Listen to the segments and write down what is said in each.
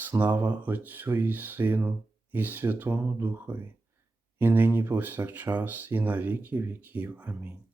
Слава Отцю і Сину, і Святому Духові, і нині повсякчас, і на віки віків. Амінь.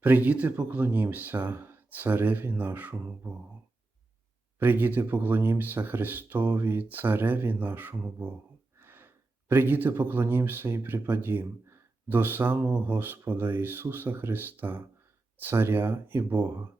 Прийдіте поклонімся Цареві нашому Богу. Прийдіте поклонімся Христові, Цареві нашому Богу. Прийдіте поклонімся і припадім до самого Господа Ісуса Христа, Царя і Бога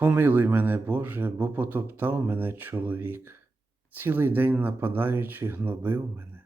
Помилуй мене, Боже, бо потоптав мене чоловік, цілий день нападаючи, гнобив мене.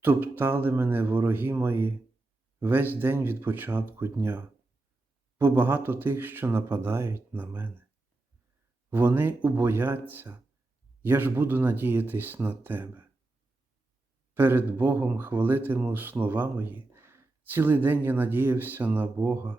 Топтали мене вороги мої весь день від початку дня, бо багато тих, що нападають на мене. Вони убояться, я ж буду надіятись на тебе. Перед Богом хвалитиму слова мої, цілий день я надіявся на Бога,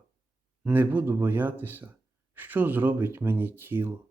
не буду боятися що зробить мені тіло.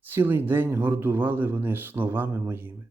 Цілий день гордували вони словами моїми,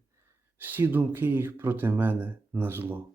всі думки їх проти мене на зло.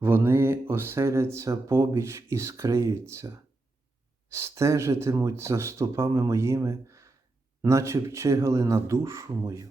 Вони оселяться побіч і скриються, стежитимуть за стопами моїми, наче б чигали на душу мою.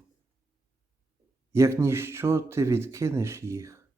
Як ніщо ти відкинеш їх,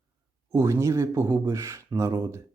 у гніві погубиш народи.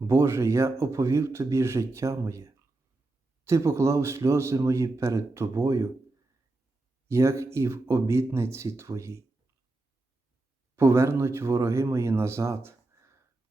Боже, я оповів Тобі життя моє, Ти поклав сльози мої перед Тобою, як і в обітниці Твоїй. Повернуть вороги мої назад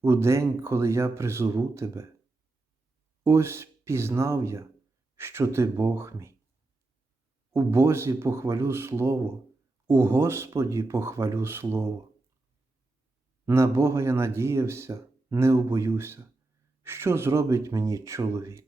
у день, коли я призову Тебе. Ось пізнав я, що Ти Бог мій. У Бозі похвалю Слово, у Господі похвалю Слово. На Бога я надіявся, не убоюся що зробить мені чоловік?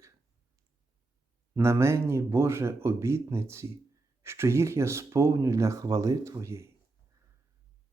На мені, Боже, обітниці, що їх я сповню для хвали Твоєї,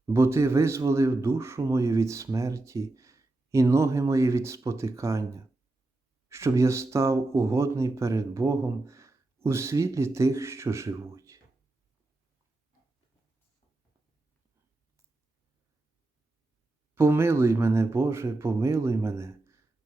бо Ти визволив душу мою від смерті і ноги мої від спотикання, щоб я став угодний перед Богом у світлі тих, що живуть. Помилуй мене, Боже, помилуй мене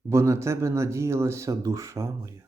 бо на тебе надіялася душа моя,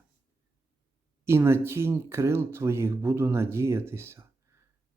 і на тінь крил твоїх буду надіятися,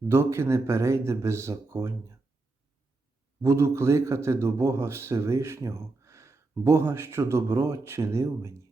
доки не перейде беззаконня. Буду кликати до Бога Всевишнього, Бога, що добро чинив мені.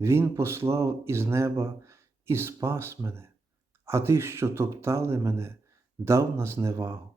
Він послав із неба і спас мене, а тих, що топтали мене, дав на зневагу.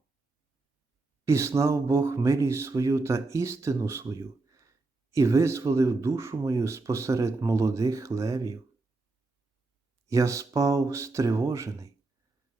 Післав Бог милість свою та істину свою і визволив душу мою спосеред молодих левів. Я спав стривожений,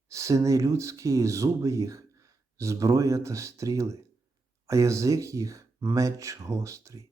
сини людські, зуби їх, зброя та стріли, а язик їх меч гострий.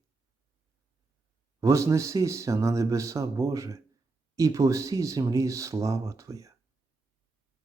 Вознесися на небеса Боже, і по всій землі слава Твоя.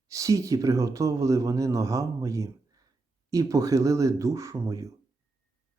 Сіті приготовили вони ногам моїм і похилили душу мою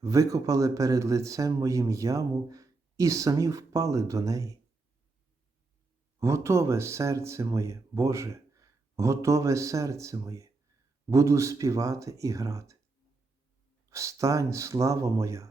викопали перед лицем моїм яму і самі впали до неї. Готове серце моє, Боже, готове серце моє, буду співати і грати. Встань, слава моя,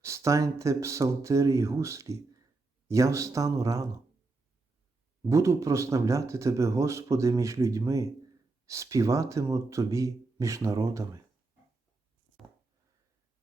встаньте, псалтири й гуслі, я встану рано. Буду прославляти Тебе, Господи, між людьми, співатиму Тобі між народами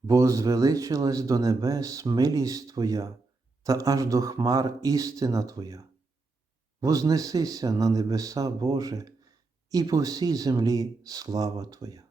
бо звеличилась до небес милість Твоя та аж до хмар істина Твоя. Вознесися на небеса, Боже, і по всій землі слава Твоя.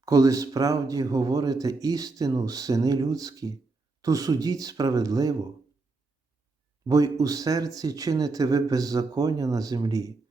Коли справді говорите істину, сини людські, то судіть справедливо, бо й у серці чините ви беззаконня на землі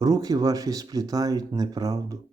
руки ваші сплітають неправду.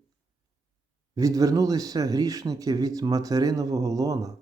Відвернулися грішники від материнового лона,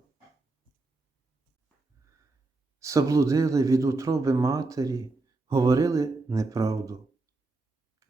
заблудили від утроби матері, говорили неправду.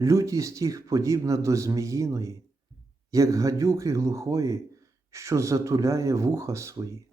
Лютість їх подібна до зміїної, як гадюки глухої, що затуляє вуха свої,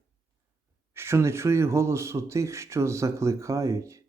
що не чує голосу тих, що закликають,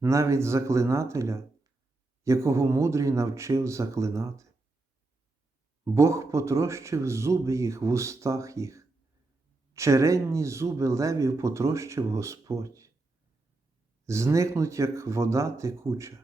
навіть заклинателя якого мудрий навчив заклинати. Бог потрощив зуби їх в устах їх, черенні зуби левів потрощив Господь. Зникнуть, як вода текуча,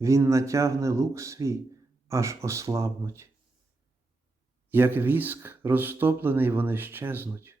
Він натягне лук свій, аж ослабнуть. Як віск розтоплений вони щезнуть,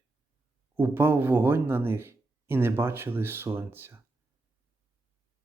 упав вогонь на них і не бачили сонця.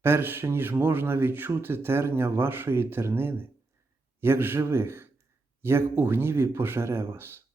Перше, ніж можна відчути терня вашої тернини, як живих, як у гніві пожере вас.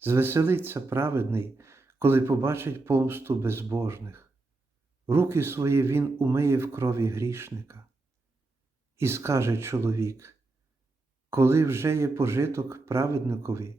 Звеселиться праведний, коли побачить помсту безбожних, руки свої він умиє в крові грішника. І скаже чоловік, коли вже є пожиток праведникові,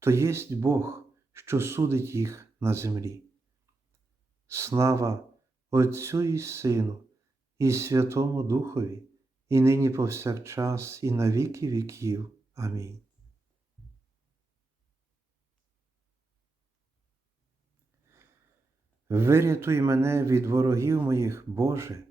то єсть Бог, що судить їх на землі. Слава Отцю і Сину, і Святому Духові, і нині повсякчас, і на віки віків. Амінь. Вирятуй мене від ворогів моїх, Боже,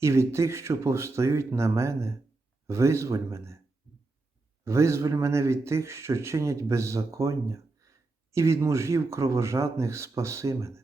і від тих, що повстають на мене, визволь мене. Визволь мене від тих, що чинять беззаконня, і від мужів кровожадних спаси мене.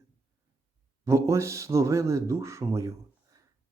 Бо ось словили душу мою,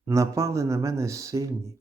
напали на мене сильні,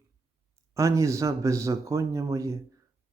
ані за беззаконня моє,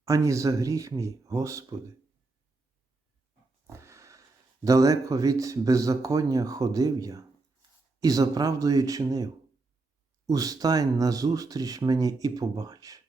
ані за гріх мій, Господи. Далеко від беззаконня ходив я і за правдою чинив. Устань назустріч мені і побач.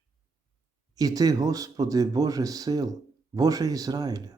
І ти, Господи, Боже сил, Боже Ізраїля,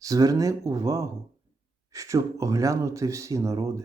зверни увагу, щоб оглянути всі народи,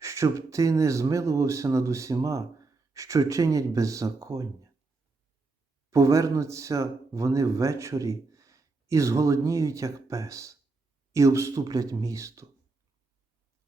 щоб ти не змилувався над усіма, що чинять беззаконня. Повернуться вони ввечері і зголодніють, як пес і обступлять місто.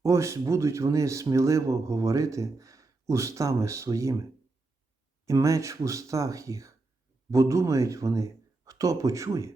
Ось будуть вони сміливо говорити устами своїми, і меч в устах їх, бо думають вони, хто почує.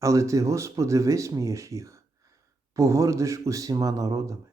Але ти, Господи, висмієш їх, погордиш усіма народами.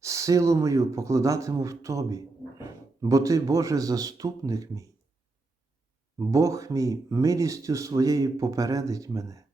Силу мою покладатиму в Тобі, бо Ти, Боже, заступник мій. Бог мій милістю своєю попередить мене.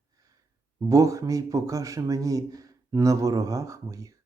Бог мій покаже мені на ворогах моїх.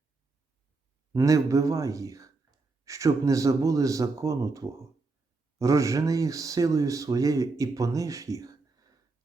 Не вбивай їх, щоб не забули закону Твого, розжени їх силою своєю і пониж їх,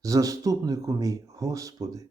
заступнику мій, Господи,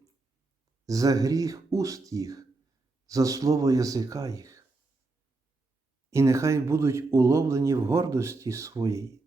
за гріх уст їх, за слово язика їх. І нехай будуть уловлені в гордості своїй,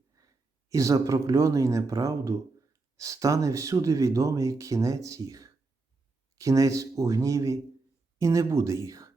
і за прокльону неправду стане всюди відомий кінець їх кінець у гніві, і не буде їх.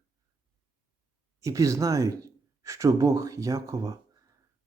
І пізнають, що Бог Якова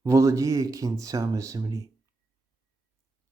володіє кінцями землі.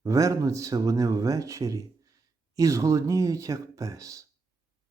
Вернуться вони ввечері і зголодніють, як пес,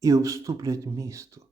і обступлять місто.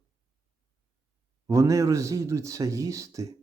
Вони розійдуться їсти,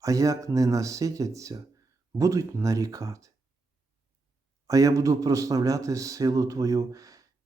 а як не наситяться, будуть нарікати. А я буду прославляти силу Твою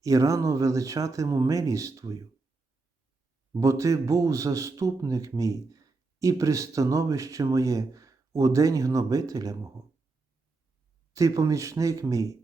і рано величатиму милість Твою, бо Ти був заступник мій і пристановище моє у день гнобителя мого. Ти помічник мій,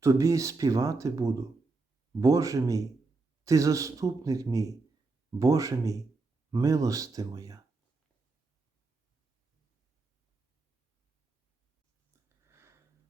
тобі співати буду, Боже мій, Ти заступник мій, Боже мій, милости моя.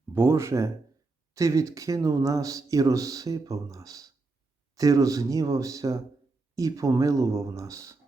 Боже, ти відкинув нас і розсипав нас, Ти розгнівався і помилував нас.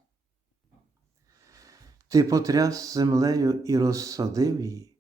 Ти потряс землею і розсадив її,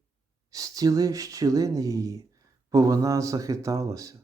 стілив щілини її, бо вона захиталася.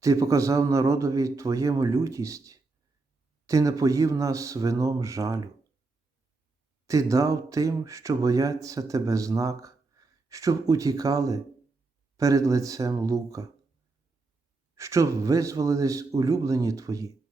Ти показав народові Твоєму лютість, Ти напоїв нас вином жалю. Ти дав тим, що бояться Тебе знак, щоб утікали перед лицем лука, щоб визволились улюблені Твої,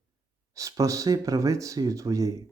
спаси правицею Твоєю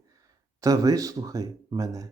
та вислухай мене.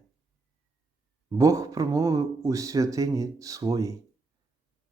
Бог промовив у святині своїй,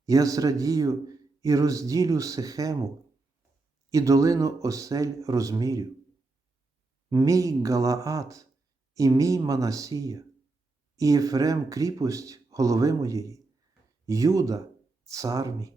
я зрадію і розділю Сихему, і долину осель розмірю. Мій Галаат і мій Манасія, і Єфрем кріпость голови моєї, Юда цар мій.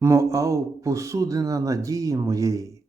Моав посудина надії моєї,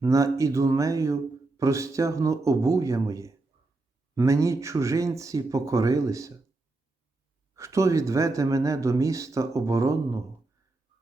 на ідумею простягну обув'я моє, мені чужинці покорилися. Хто відведе мене до міста оборонного,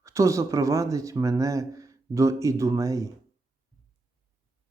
хто запровадить мене до ідумеї?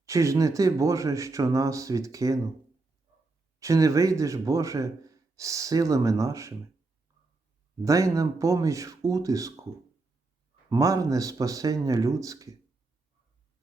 Чи ж не ти, Боже, що нас відкинув? Чи не вийдеш, Боже, з силами нашими? Дай нам поміч в утиску, марне спасення людське.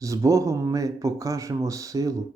З Богом ми покажемо силу,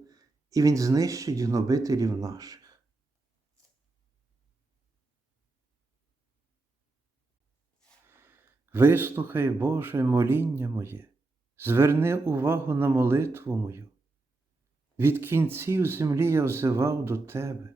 і Він знищить гнобителів наших. Вислухай, Боже, моління моє, зверни увагу на молитву мою. Від кінців землі я взивав до Тебе,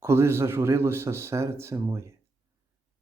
коли зажурилося серце моє.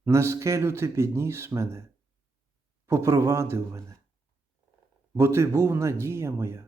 На скелю ти підніс мене, попровадив мене, бо ти був надія моя,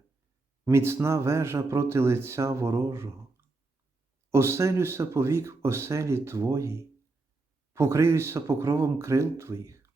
міцна вежа проти лиця ворожого. Оселюся повік в оселі Твоїй, покриюся покровом крил Твоїх.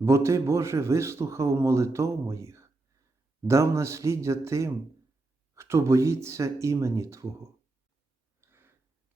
Бо Ти, Боже, вислухав молитов моїх, дав насліддя тим, хто боїться імені Твого.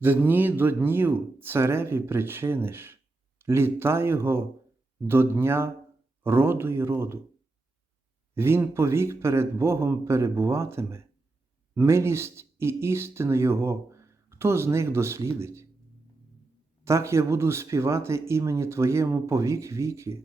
Дні до днів цареві причиниш, літа його до дня роду й роду. Він повік перед Богом перебуватиме, милість і істину Його, хто з них дослідить. Так я буду співати імені Твоєму повік віки,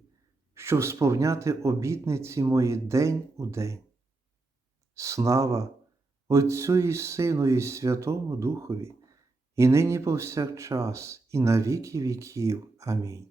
щоб сповняти обітниці мої день у день. Слава Отцю і Сину, і Святому Духові, і нині повсякчас, і на віки віків. Амінь.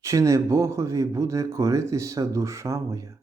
Чи не Богові буде коритися душа моя,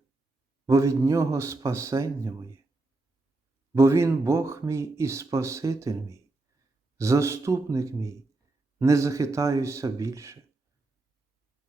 бо від Нього спасення моє, бо Він Бог мій і Спаситель мій, заступник мій, не захитаюся більше.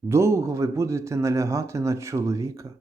Довго ви будете налягати на чоловіка,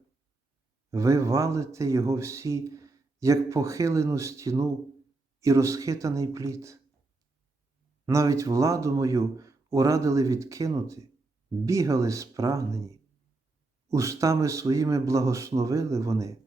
ви валите його всі, як похилену стіну і розхитаний плід. Навіть владу мою урадили відкинути, бігали спрагнені, устами своїми благословили вони,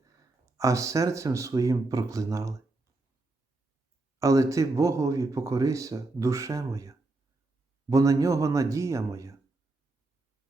а серцем своїм проклинали. Але ти Богові покорися, душе моя, бо на нього надія моя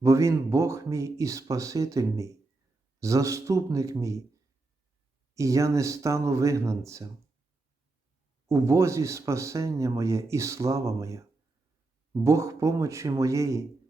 бо Він Бог мій і Спаситель мій, заступник мій, і я не стану вигнанцем. У Бозі спасення моє і слава моя, Бог помочі моєї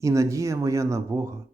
і надія моя на Бога.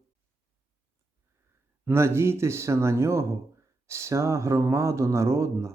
Надійтеся на нього, вся громада народна,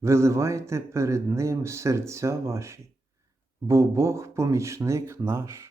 виливайте перед Ним серця ваші, бо Бог помічник наш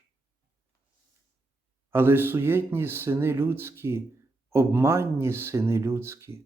але суєтні сини людські, обманні сини людські,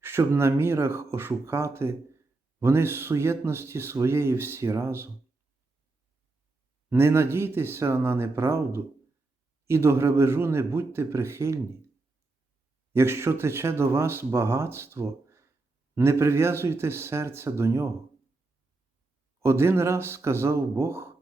щоб на мірах ошукати вони з суєтності своєї всі разом. Не надійтеся на неправду і до грабежу не будьте прихильні. Якщо тече до вас багатство, не прив'язуйте серця до нього. Один раз сказав Бог,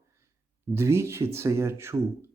двічі це я чув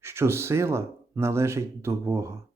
що сила належить до Бога.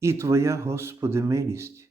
І Твоя, Господи, милість,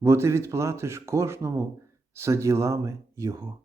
бо Ти відплатиш кожному за ділами Його.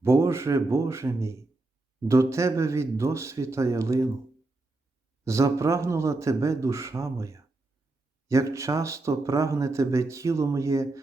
Боже, Боже мій, до Тебе від досвіта я лину, запрагнула Тебе душа моя, як часто прагне Тебе тіло моє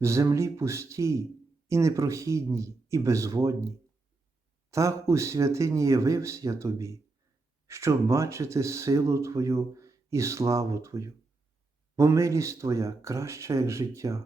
в землі пустій і непрохідній, і безводній. Так у святині явився я тобі, щоб бачити силу Твою і славу Твою, бо милість Твоя краща, як життя,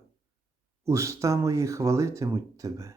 уста мої хвалитимуть Тебе.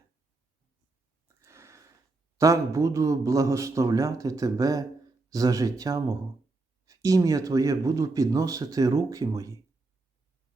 Так буду благословляти Тебе за життя мого, в ім'я Твоє буду підносити руки мої,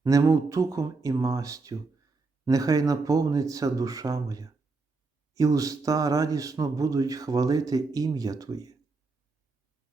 немов туком і мастю нехай наповниться душа моя, і уста радісно будуть хвалити ім'я Твоє.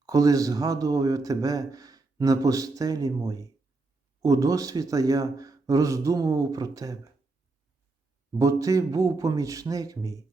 Коли згадував я Тебе на постелі моїй, у досвіта я роздумував про Тебе. бо Ти був помічник мій,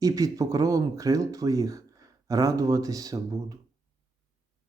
і під покровом крил Твоїх радуватися буду.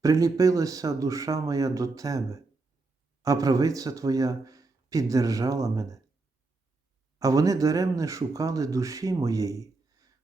Приліпилася душа моя до Тебе, а правиця Твоя піддержала мене. А вони даремне шукали душі моєї,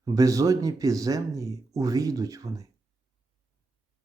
безодні підземній увійдуть вони.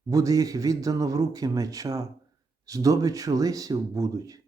Буде їх віддано в руки меча, здобичу лисів будуть,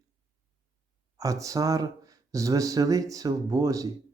а цар звеселиться в Бозі,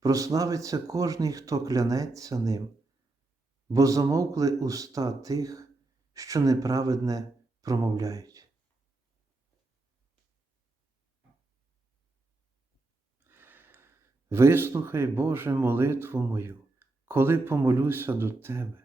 прославиться кожний, хто клянеться ним, бо замовкли уста тих, що неправедне промовляють. Вислухай, Боже, молитву мою, коли помолюся до Тебе.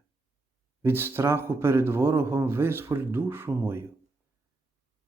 Від страху перед ворогом визволь душу мою.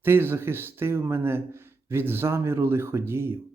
Ти захистив мене від заміру лиходіїв,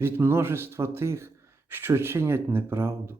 від множества тих, що чинять неправду.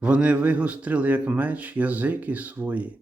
Вони вигострили, як меч, язики свої,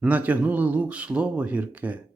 натягнули лук слово гірке,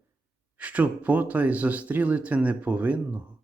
щоб потай застрілити неповинного.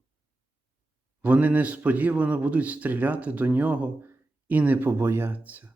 Вони несподівано будуть стріляти до нього і не побояться.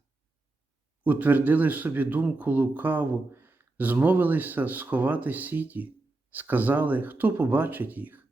Утвердили собі думку лукаву, змовилися сховати сіті, сказали, хто побачить їх.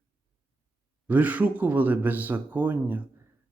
Вишукували беззаконня,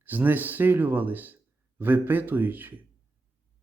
знесилювались, випитуючи,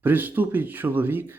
приступить чоловік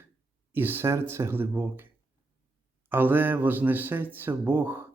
і серце глибоке, але вознесеться Бог,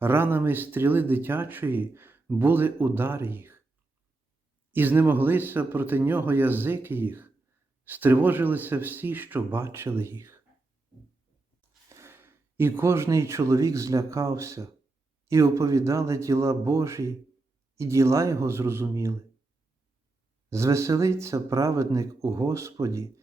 ранами стріли дитячої були удари їх, і знемоглися проти нього язики їх, стривожилися всі, що бачили їх. І кожний чоловік злякався, і оповідали діла Божі, і діла його зрозуміли. Звеселиться праведник у Господі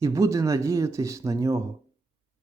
і буде надіятись на нього,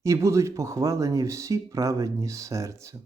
і будуть похвалені всі праведні серцем.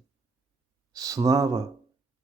Слава